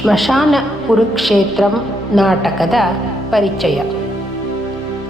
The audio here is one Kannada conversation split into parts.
ಸ್ಮಶಾನ ಕುರುಕ್ಷೇತ್ರಂ ನಾಟಕದ ಪರಿಚಯ.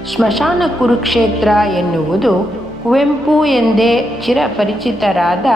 ಶ್ಮಶಾನ ಕುರುಕ್ಷೇತ್ರ ಎನ್ನುವುದು ಕುವೆಂಪು ಎಂದೇ ಚಿರಪರಿಚಿತರಾದ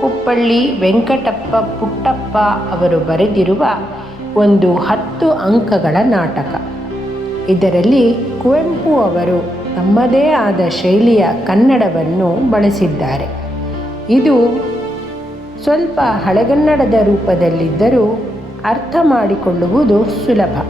ಕುಪ್ಪಳ್ಳಿ ವೆಂಕಟಪ್ಪ ಪುಟ್ಟಪ್ಪ ಅವರು ಬರೆದಿರುವ ಒಂದು ಹತ್ತು ಅಂಕಗಳ ನಾಟಕ. ಇದರಲ್ಲಿ ಕುವೆಂಪು ಅವರು ತಮ್ಮದೇ ಆದ ಶೈಲಿಯ ಕನ್ನಡವನ್ನು ಬಳಸಿದ್ದಾರೆ. ಇದು ಸ್ವಲ್ಪ ಹಳೆಗನ್ನಡದ ರೂಪದಲ್ಲಿದ್ದರೂ ಅರ್ಥ ಮಾಡಿಕೊಳ್ಳುವುದು ಸುಲಭ.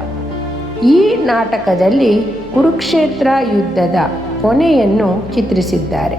ಈ ನಾಟಕದಲ್ಲಿ ಕುರುಕ್ಷೇತ್ರ ಯುದ್ಧದ ಕೊನೆಯನ್ನು ಚಿತ್ರಿಸಿದ್ದಾರೆ.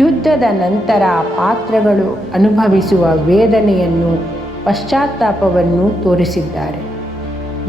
ಯುದ್ಧದ ನಂತರ ಪಾತ್ರಗಳು ಅನುಭವಿಸುವ ವೇದನೆಯನ್ನು ಪಶ್ಚಾತ್ತಾಪವನ್ನು ತೋರಿಸಿದ್ದಾರೆ.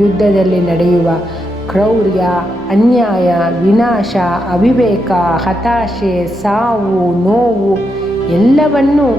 ಯುದ್ಧದಲ್ಲಿ ನಡೆಯುವ ಕ್ರೌರ್ಯ, ಅನ್ಯಾಯ, ವಿನಾಶ, ಅವಿವೇಕ, ಹತಾಶೆ, ಸಾವು, ನೋವು ಎಲ್ಲವನ್ನೂ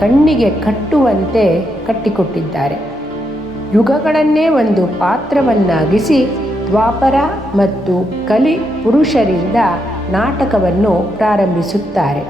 ಕಣ್ಣಿಗೆ ಕಟ್ಟುವಂತೆ ಕಟ್ಟಿಕೊಟ್ಟಿದ್ದಾರೆ. ಯುಗಗಳನ್ನೇ ಒಂದು ಪಾತ್ರವನ್ನಾಗಿಸಿ ದ್ವಾಪರ ಮತ್ತು ಕಲಿ ಪುರುಷರಿಂದ ನಾಟಕವನ್ನು ಪ್ರಾರಂಭಿಸುತ್ತಾರೆ.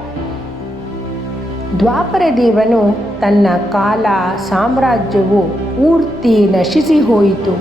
ದ್ವಾಪರ ದೇವನು ತನ್ನ ಕಾಲ ಸಾಮ್ರಾಜ್ಯವು ಪೂರ್ತಿ ನಶಿಸಿ ಹೋಯಿತು.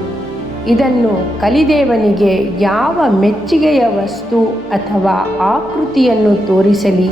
ಇದನ್ನು ಕಲಿದೇವನಿಗೆ ಯಾವ ಮೆಚ್ಚುಗೆಯ ವಸ್ತು ಅಥವಾ ಆಕೃತಿಯನ್ನು ತೋರಿಸಲಿ?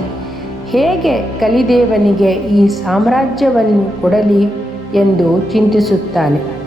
ಹೇಗೆ ಕಲಿದೇವನಿಗೆ ಈ ಸಾಮ್ರಾಜ್ಯವನ್ನು ಕೊಡಲಿ ಎಂದು ಚಿಂತಿಸುತ್ತಾನೆ.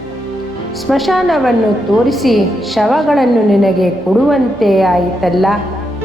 ಸ್ಮಶಾನವನ್ನು ತೋರಿಸಿ ಶವಗಳನ್ನು ನಿನಗೆ ಕೊಡುವಂತೆ ಆಯಿತಲ್ಲ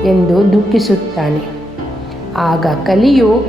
ಎಂದು ದುಃಖಿಸುತ್ತಾನೆ. ಆಗ ಕಲಿಯು,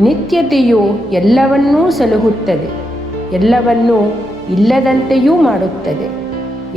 ನಿತ್ಯತೆಯು ಎಲ್ಲವನ್ನೂ ಸಲಹುತ್ತದೆ. ಎಲ್ಲವನ್ನೂ ಇಲ್ಲದಂತೆಯೂ ಮಾಡುತ್ತದೆ.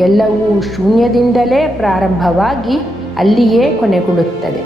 ಎಲ್ಲವೂ ಶೂನ್ಯದಿಂದಲೇ ಪ್ರಾರಂಭವಾಗಿ ಅಲ್ಲಿಯೇ ಕೊನೆಗೊಳ್ಳುತ್ತದೆ.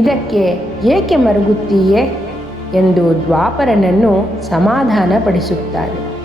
ಇದಕ್ಕೆ ಏಕೆ ಮರುಗುತ್ತೀಯೇ? ಎಂದು ದ್ವಾಪರನನ್ನು ಸಮಾಧಾನಪಡಿಸುತ್ತಾನೆ.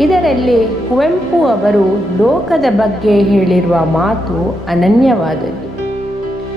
ಇದರಲ್ಲಿ ಕುವೆಂಪು ಅವರು ಲೋಕದ ಬಗ್ಗೆ ಹೇಳಿರುವ ಮಾತು ಅನನ್ಯವಾದದ್ದು.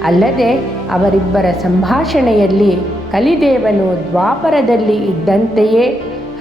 ಅಲ್ಲದೆ ಅವರಿಬ್ಬರ ಸಂಭಾಷಣೆಯಲ್ಲಿ ಕಲಿದೇವನು ದ್ವಾಪರದಲ್ಲಿ ಇದ್ದಂತೆಯೇ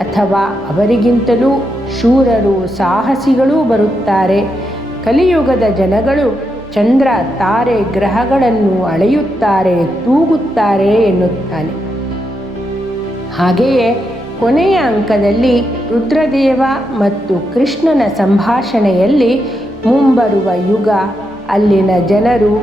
ಅಥವಾ ಅವರಿಗಿಂತಲೂ ಶೂರರು ಸಾಹಸಿಗಳೂ ಬರುತ್ತಾರೆ. ಕಲಿಯುಗದ ಜನಗಳು ಚಂದ್ರ ತಾರೆ ಗ್ರಹಗಳನ್ನು ಅಳೆಯುತ್ತಾರೆ, ತೂಗುತ್ತಾರೆ ಎನ್ನುತ್ತಾನೆ. ಹಾಗೆಯೇ ಕೊನೆಯ ಅಂಕದಲ್ಲಿ ರುದ್ರದೇವ ಮತ್ತು ಕೃಷ್ಣನ ಸಂಭಾಷಣೆಯಲ್ಲಿ ಮುಂಬರುವ ಯುಗ, ಅಲ್ಲಿನ ಜನರು,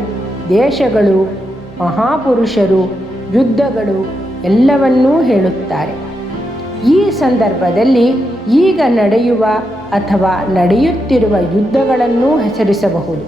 ದೇಶಗಳು, ಮಹಾಪುರುಷರು, ಯುದ್ಧಗಳು ಎಲ್ಲವನ್ನೂ ಹೇಳುತ್ತಾರೆ. ಈ ಸಂದರ್ಭದಲ್ಲಿ ಈಗ ನಡೆಯುವ ಅಥವಾ ನಡೆಯುತ್ತಿರುವ ಯುದ್ಧಗಳನ್ನೂ ಹೆಸರಿಸಬಹುದು.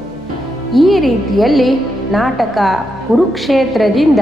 ಈ ರೀತಿಯಲ್ಲಿ ನಾಟಕ ಕುರುಕ್ಷೇತ್ರದಿಂದ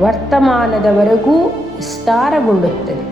ವರ್ತಮಾನದವರೆಗೂ ವಿಸ್ತಾರಗೊಳ್ಳುತ್ತದೆ.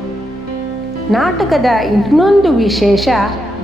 ನಾಟಕದ ಇನ್ನೊಂದು ವಿಶೇಷ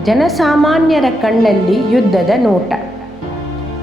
ಜನಸಾಮಾನ್ಯರ ಕಣ್ಣಲ್ಲಿ ಯುದ್ಧದ ನೋಟ.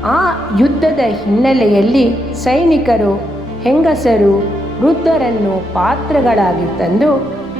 ಆ ಯುದ್ಧದ ಹಿನ್ನೆಲೆಯಲ್ಲಿ ಸೈನಿಕರು, ಹೆಂಗಸರು, ವೃದ್ಧರನ್ನು ಪಾತ್ರಗಳಾಗಿ ತಂದು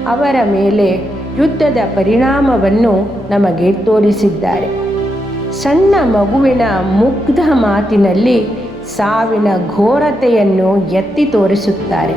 ಅವರ ಮೇಲೆ ಯುದ್ಧದ ಪರಿಣಾಮವನ್ನು ನಮಗೆ ತೋರಿಸಿದ್ದಾರೆ. ಸಣ್ಣ ಮಗುವಿನ ಮುಗ್ಧ ಮಾತಿನಲ್ಲಿ ಸಾವಿನ ಘೋರತೆಯನ್ನು ಎತ್ತಿ ತೋರಿಸುತ್ತಾರೆ.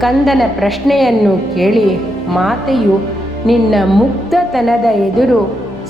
ಕಂದನ ಪ್ರಶ್ನೆಯನ್ನು ಕೇಳಿ ಮಾತೆಯು ನಿನ್ನ ಮುಗ್ಧತನದ ಎದುರು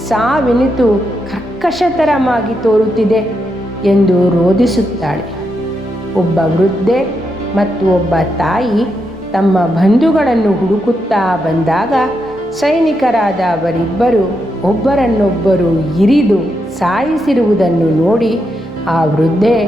ಸಾವಿನಿತು ಕರ್ಕಶತರವಾಗಿ ತೋರುತ್ತಿದೆ ಎಂದು ರೋಧಿಸುತ್ತಾಳೆ. ಒಬ್ಬ ವೃದ್ಧೆ ಮತ್ತು ಒಬ್ಬ ತಾಯಿ ತಮ್ಮ ಬಂಧುಗಳನ್ನು ಹುಡುಕುತ್ತಾ ಬಂದಾಗ ಸೈನಿಕರಾದ ಅವರಿಬ್ಬರು ಒಬ್ಬರನ್ನೊಬ್ಬರು ಇರಿದು ಸಾಯಿಸಿರುವುದನ್ನು ನೋಡಿ ಆ ವೃದ್ಧೆ,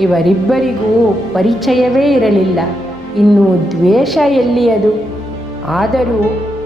ಇವರಿಬ್ಬರಿಗೂ ಪರಿಚಯವೇ ಇರಲಿಲ್ಲ, ಇನ್ನು ದ್ವೇಷ ಎಲ್ಲಿಯದು? ಆದರೂ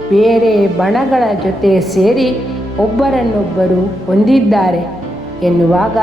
ಬೇರೆ ಬಣಗಳ ಜೊತೆ ಸೇರಿ ಒಬ್ಬರನ್ನೊಬ್ಬರು ಹೊಂದಿದ್ದಾರೆ ಎನ್ನುವಾಗ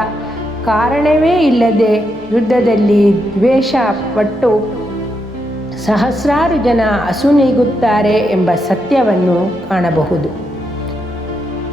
ಕಾರಣವೇ ಇಲ್ಲದೆ ಯುದ್ಧದಲ್ಲಿ ದ್ವೇಷ ಪಟ್ಟು ಸಹಸ್ರಾರು ಜನ ಅಸುನೀಗುತ್ತಾರೆ ಎಂಬ ಸತ್ಯವನ್ನು ಕಾಣಬಹುದು.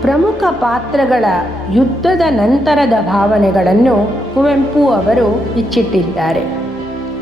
ಪ್ರಮುಖ ಪಾತ್ರಗಳ ಯುದ್ಧದ ನಂತರದ ಭಾವನೆಗಳನ್ನು ಕುವೆಂಪು ಅವರು ಬಿಚ್ಚಿಟ್ಟಿದ್ದಾರೆ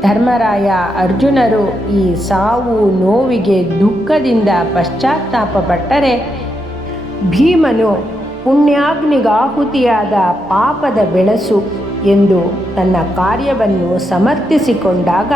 ಧರ್ಮರಾಯ ಅರ್ಜುನರು ಈ ಸಾವು ನೋವಿಗೆ ದುಃಖದಿಂದ ಪಶ್ಚಾತ್ತಾಪಪಟ್ಟರೆ ಭೀಮನು ಪುಣ್ಯಾಗ್ನಿಗಾಹುತಿಯಾದ ಪಾಪದ ಬೆಳಸು ಎಂದು ತನ್ನ ಕಾರ್ಯವನ್ನು ಸಮರ್ಥಿಸಿಕೊಂಡಾಗ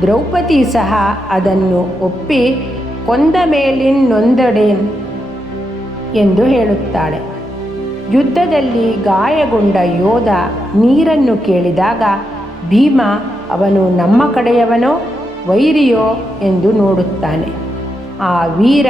ದ್ರೌಪದಿ ಸಹ ಅದನ್ನು ಒಪ್ಪಿ, ಕೊಂದ ಮೇಲಿನ್ನೊಂದಡೇನ್ ಎಂದು ಹೇಳುತ್ತಾಳೆ. ಯುದ್ಧದಲ್ಲಿ ಗಾಯಗೊಂಡ ಯೋಧ ನೀರನ್ನು ಕೇಳಿದಾಗ ಭೀಮ ಅವನು ನಮ್ಮ ಕಡೆಯವನೋ ವೈರಿಯೋ ಎಂದು ನೋಡುತ್ತಾನೆ. ಆ ವೀರ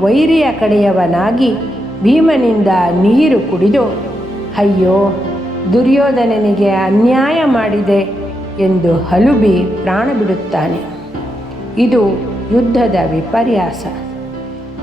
ವೈರಿಯ ಕಡೆಯವನಾಗಿ ಭೀಮನಿಂದ ನೀರು ಕುಡಿದು, ಅಯ್ಯೋ, ದುರ್ಯೋಧನನಿಗೆ ಅನ್ಯಾಯ ಮಾಡಿದೆ ಎಂದು ಹಲುಬಿ ಪ್ರಾಣ ಬಿಡುತ್ತಾನೆ ಇದು ಯುದ್ಧದ ವಿಪರ್ಯಾಸ.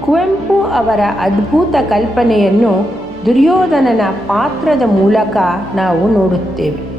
ಕುವೆಂಪು ಅವರ ಅದ್ಭುತ ಕಲ್ಪನೆಯನ್ನು ದುರ್ಯೋಧನನ ಪಾತ್ರದ ಮೂಲಕ ನಾವು ನೋಡುತ್ತೇವೆ.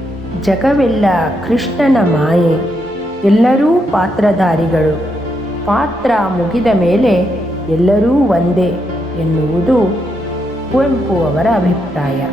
ಜಗವೆಲ್ಲ ಕೃಷ್ಣನ ಮಾಯೆ. ಎಲ್ಲರೂ ಪಾತ್ರಧಾರಿಗಳು. ಪಾತ್ರ ಮುಗಿದ ಮೇಲೆ ಎಲ್ಲರೂ ಒಂದೇ ಎನ್ನುವುದು ಕುವೆಂಪು ಅವರ ಅಭಿಪ್ರಾಯ.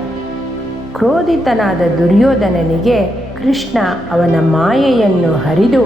ಕ್ರೋಧಿತನಾದ ದುರ್ಯೋಧನನಿಗೆ ಕೃಷ್ಣ ಅವನ ಮಾಯೆಯನ್ನು ಹರಿದು,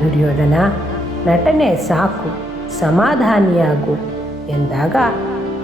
ದುರ್ಯೋಧನ, ನಟನೆ ಸಾಕು, ಸಮಾಧಾನಿಯಾಗು ಎಂದಾಗ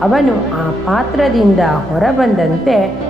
ಅವನು ಆ ಪಾತ್ರದಿಂದ ಹೊರಬಂದಂತೆ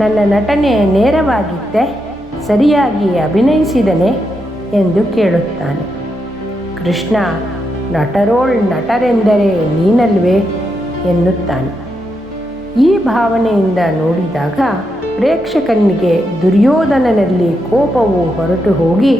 ನನ್ನ ನಟನೆ ನೇರವಾಗಿತ್ತೆ ಸರಿಯಾಗಿ ಅಭಿನಯಿಸಿದನೆ ಎಂದು ಕೇಳುತ್ತಾನೆ. ಕೃಷ್ಣ, ನಟರೋಳ್ ನಟರೆಂದರೆ ನೀನಲ್ವೇ? ಎನ್ನುತ್ತಾನೆ. ಈ ಭಾವನೆಯಿಂದ ನೋಡಿದಾಗ ಪ್ರೇಕ್ಷಕನಿಗೆ ದುರ್ಯೋಧನನಲ್ಲಿ ಕೋಪವು ಹೊರಟು ಹೋಗಿ,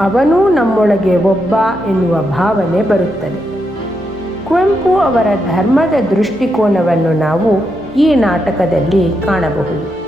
ಅವನೂ ನಮ್ಮೊಳಗೆ ಒಬ್ಬ ಎನ್ನುವ ಭಾವನೆ ಬರುತ್ತದೆ. ಕುವೆಂಪು ಅವರ ಧರ್ಮದ ದೃಷ್ಟಿಕೋನವನ್ನು ನಾವು ಈ ನಾಟಕದಲ್ಲಿ ಕಾಣಬಹುದು.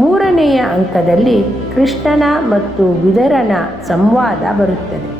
ಮೂರನೆಯ ಅಂಕದಲ್ಲಿ ಕೃಷ್ಣನ ಮತ್ತು ವಿದರನ ಸಂವಾದ ಬರುತ್ತದೆ.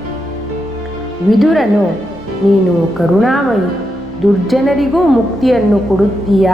ವಿದುರನು, ನೀನು ಕರುಣಾಮಯಿ, ದುರ್ಜನರಿಗೂ ಮುಕ್ತಿಯನ್ನು ಕೊಡುತ್ತೀಯ?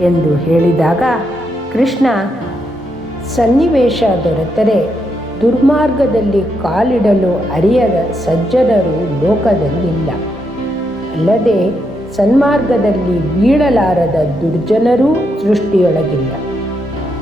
ಎಂದು ಹೇಳಿದಾಗ ಕೃಷ್ಣ, ಸನ್ನಿವೇಶ ದೊರೆತರೆ, ದುರ್ಮಾರ್ಗದಲ್ಲಿ ಕಾಲಿಡಲು ಅರಿಯದ ಸಜ್ಜನರು ಲೋಕದಲ್ಲಿಲ್ಲ. ಅಲ್ಲದೆ ಸನ್ಮಾರ್ಗದಲ್ಲಿ ಬೀಳಲಾರದ ದುರ್ಜನರೂ ಸೃಷ್ಟಿಯೊಳಗಿಲ್ಲ.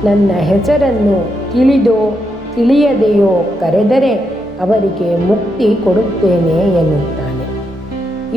ನನ್ನ ಹೆಸರನ್ನು ತಿಳಿದೋ ತಿಳಿಯದೆಯೋ ಕರೆದರೆ ಅವರಿಗೆ ಮುಕ್ತಿ ಕೊಡುತ್ತೇನೆ ಎನ್ನುತ್ತಾನೆ.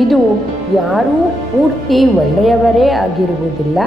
ಇದು ಯಾರೂ ಪೂರ್ತಿ ಒಳ್ಳೆಯವರೇ ಆಗಿರುವುದಿಲ್ಲ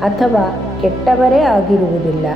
ಅಥವಾ ಕೆಟ್ಟವರೇ ಆಗಿರುವುದಿಲ್ಲ.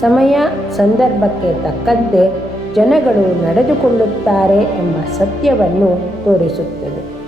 ಸಮಯ ಸಂದರ್ಭಕ್ಕೆ ತಕ್ಕಂತೆ ಜನಗಳು ನಡೆದುಕೊಳ್ಳುತ್ತಾರೆ ಎಂಬ ಸತ್ಯವನ್ನು ತೋರಿಸುತ್ತದೆ.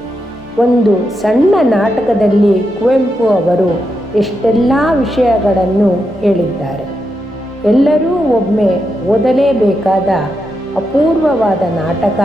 ಒಂದು ಸಣ್ಣ ನಾಟಕದಲ್ಲಿ ಕುವೆಂಪು ಅವರು ಎಷ್ಟೆಲ್ಲ ವಿಷಯಗಳನ್ನು ಹೇಳಿದ್ದಾರೆ. ಎಲ್ಲರೂ ಒಮ್ಮೆ ಓದಲೇಬೇಕಾದ ಅಪೂರ್ವವಾದ ನಾಟಕ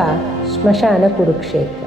ಸ್ಮಶಾನ ಕುರುಕ್ಷೇತ್ರ.